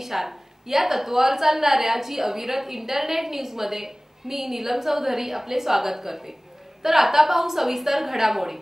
सत्याची या तत्वावर चालणाऱ्या जी अविरत इंटरनेट न्यूजमध्ये मी नीलम चौधरी आपले स्वागत करते. तर आता पाहू सविस्तर घडामोडी.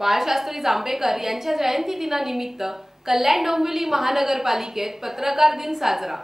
बाळशास्त्री जांभेकर यांच्या जयंती दिनानिमित्त कल्याण डोंबिवली महानगरपालिकेत पत्रकार दिन साजरा.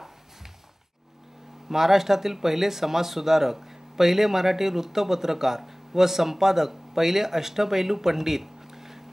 महाराष्ट्रातील पहिले समाजसुधारक पहिले मराठी वृत्तपत्रकार व संपादक पहिले अष्टपैलू पंडित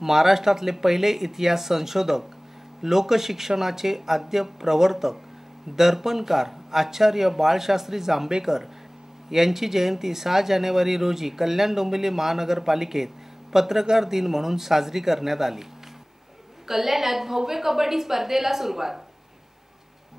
महाराष्ट्रातले पहिले इतिहास संशोधक लोकशिक्षणाचे आद्य प्रवर्तक दर्पणकार आचार्य बाळशास्त्री जांभेकर यांची जयंती सहा जानेवारी रोजी कल्याण डोंबिवली महानगरपालिकेत पत्रकार दिन म्हणून साजरी करण्यात आली. कल्याणात भव्य कबड्डी स्पर्धेला सुरुवात.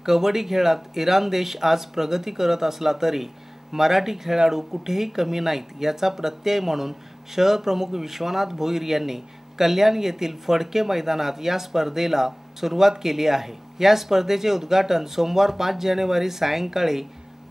कबड्डी खेळात इराण देश आज प्रगती करत असला तरी मराठी खेळाडू कुठेही कमी नाहीत याचा प्रत्यय म्हणून शहर प्रमुख विश्वनाथ भोईर यांनी कल्याण येथील फडके मैदानात या स्पर्धेला सुरुवात केली आहे. या स्पर्धेचे उद्घाटन सोमवार पाच जानेवारी सायंकाळी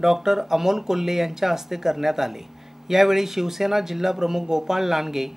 डॉक्टर अमोल कोल्हे यांच्या हस्ते करण्यात आले. यावेळी शिवसेना जिल्हा प्रमुख गोपाळ लांडगे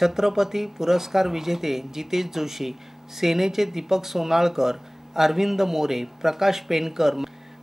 छत्रपती पुरस्कार विजेते जितेश जोशी सेनेचे दीपक सोनाळकर अरविंद मोरे प्रकाश पेनकर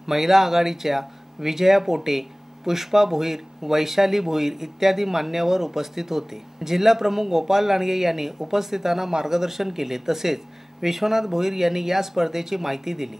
महिला आघाडीच्या विजया पोटे पुष्पा भोईर वैशाली भोईर इत्यादी मान्यवर उपस्थित होते. जिल्हा प्रमुख गोपाल लांडगे यांनी उपस्थितांना मार्गदर्शन केले तसेच विश्वनाथ भोईर यांनी या स्पर्धेची माहिती दिली.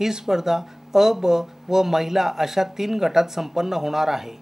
ही स्पर्धा अ ब व महिला अशा तीन गटात संपन्न होणार आहे.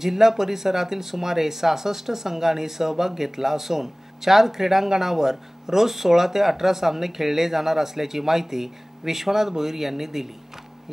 जिल्हा परिसरातील सुमारे सहासष्ट संघांनी सहभाग घेतला असून चार क्रीडांगणावर रोज सोळा ते अठरा सामने खेळले जाणार असल्याची माहिती विश्वनाथ भोईर यांनी दिली.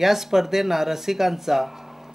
या स्पर्धेंना रसिकांचा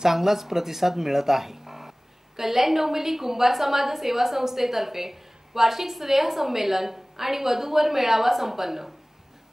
चांगलाच प्रतिसाद मिळत आहे. कल्याण डोंबिवली कुंभार समाज सेवा संस्थेतर्फे वार्षिक स्नेह संमेलन आणि वधूवर मेळावा संपन्न.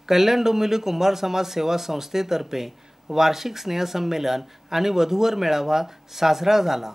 कल्याण डोंबिवली कुंभार समाज सेवा संस्थेतर्फे वार्षिक स्नेहसंमेलन आणि वधूवर मेळावा साजरा झाला.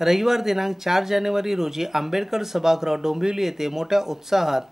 रविवार दिनांक चार जानेवारी रोजी आंबेडकर सभागृह डोंबिवली येथे मोठ्या उत्साहात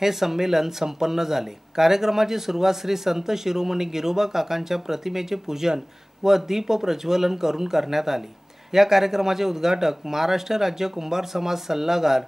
हे संमेलन संपन्न झाले. कार्यक्रमाची सुरुवात श्री संत शिरोमणी गिरोबा काकांच्या प्रतिमेचे पूजन व दीप प्रज्वलन करून करण्यात आले. या कार्यक्रमाचे उद्घाटक महाराष्ट्र राज्य कुंभार समाज सल्लागार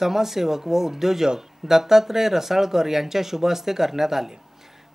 समाजसेवक व उद्योजक दत्तात्रय रसाळकर यांच्या शुभहस्ते करण्यात आले.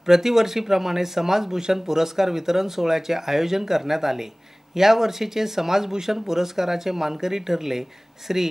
प्रतिवर्षीप्रमाणे समाजभूषण पुरस्कार वितरण सोहळ्याचे आयोजन करण्यात आले. या वर्षीचे समाजभूषण पुरस्काराचे मानकरी ठरले श्री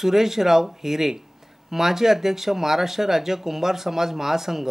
सुरेशराव हिरे. माजी अध्यक्ष महाराष्ट्र राज्य कुंभार समाज महासंघ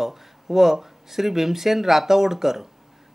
व श्री भीमसेन रातवडकर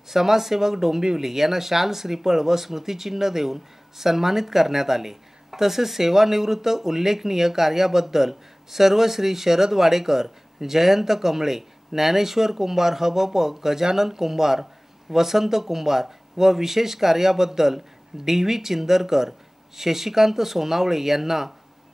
समाजसेवक डोंबिवली यांना शाल श्रीफळ व स्मृतिचिन्ह देऊन सन्मानित करण्यात आले. तसेच सेवानिवृत्त उल्लेखनीय कार्याबद्दल सर्व श्री शरद वाडेकर जयंत कमळे ज्ञानेश्वर कुंभार हबप गजानन कुंभार वसंत कुंभार व विशेष कार्याबद्दल डी व्ही चिंदरकर शशिकांत सोनावळे यांना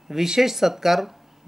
विशेष सत्कार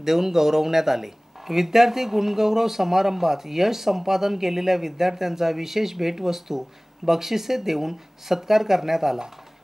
देऊन गौरवण्यात आले. विद्यार्थी गुणगौरव समारंभात यश संपादन केलेल्या विद्यार्थ्यांचा विशेष भेटवस्तू बक्षिसे देऊन सत्कार करण्यात आला.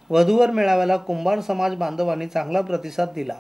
वधूवर मेळाव्याला कुंभार समाज बांधवांनी चांगला प्रतिसाद दिला.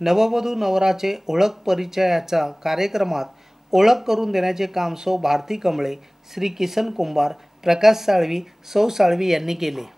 नववधू नवराचे ओळख परिचयाच्या कार्यक्रमात ओळख करून देण्याचे काम सौ भारती कमळे श्री किसन कुंभार प्रकाश साळवी सौ साळवी यांनी केले.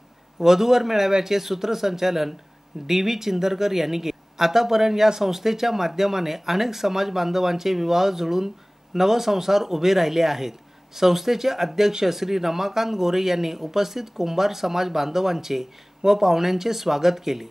वधूवर मेळाव्याचे सूत्रसंचालन डी व्ही चिंदरकर यांनी केले. आतापर्यंत या संस्थेच्या माध्यमाने अनेक समाज बांधवांचे विवाह जुळून नवसंसार उभे राहिले आहेत. संस्थेचे अध्यक्ष श्री रमाकांत गोरे यांनी उपस्थित कुंभार समाज बांधवांचे व पाहुण्यांचे स्वागत केले.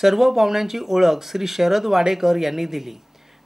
सर्व पाहुण्यांची ओळख श्री शरद वाडेकर यांनी दिली.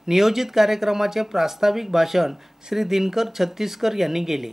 नियोजित कार्यक्रमाचे प्रास्ताविक भाषण श्री दिनकर छत्तीसकर यांनी केले.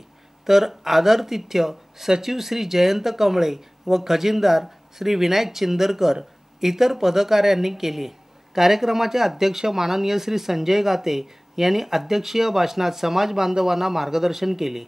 तर आदरतिथ्य सचिव श्री जयंत कमळे व खजिनदार श्री विनायक चिंदरकर इतर पदकाऱ्यांनी केले. कार्यक्रमाचे अध्यक्ष माननीय श्री संजय गाते यांनी अध्यक्षीय भाषणात समाज बांधवांना मार्गदर्शन केले.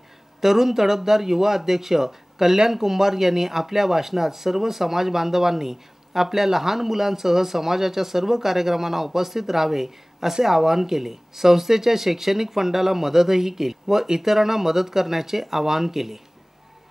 तरुण तडफदार युवा अध्यक्ष कल्याण कुंभार यांनी आपल्या भाषणात सर्व समाज बांधवांनी आपल्या लहान मुलांसह समाजाच्या सर्व कार्यक्रमांना उपस्थित राहावे असे आवाहन केले. संस्थेच्या शैक्षणिक फंडाला मदतही केली व इतरांना मदत करण्याचे आवाहन केले.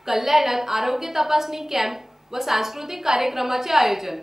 कल्याणात आरोग्य तपासणी कॅम्प व सांस्कृतिक कार्यक्रमाचे आयोजन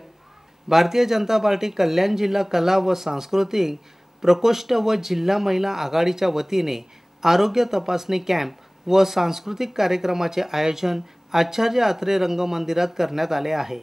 भारतीय जनता पार्टी कल्याण जिल्हा कला व सांस्कृतिक प्रकोष्ठ व जिल्हा महिला आघाडीच्या वतीने आरोग्य तपासणी कॅम्प व सांस्कृतिक कार्यक्रमाचे आयोजन आचार्य आत्रे रंगमंदिरात करण्यात आले आहे.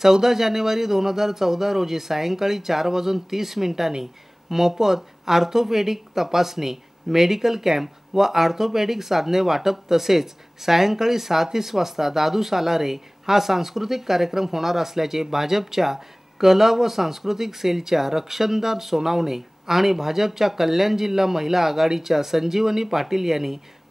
चौदा जानेवारी दोन हजार चौदा रोजी सायंकाळी चार वाजून तीस मिनिटांनी मोफत आर्थोपेडिक तपासणी मेडिकल कॅम्प व आर्थोपेडिक साधने वाटप तसेच सायंकाळी सात तीस वाजता दादू सालारे हा सांस्कृतिक कार्यक्रम होणार असल्याचे भाजपच्या कला व सांस्कृतिक सेलच्या रक्षणदार सोनावणे आणि भाजपच्या कल्याण जिल्हा महिला आघाडीच्या संजीवनी पाटील यांनी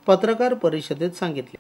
पत्रकार परिषदेत सांगितले.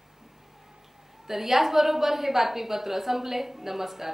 तर याचबरोबर हे बातमीपत्र संपले. नमस्कार.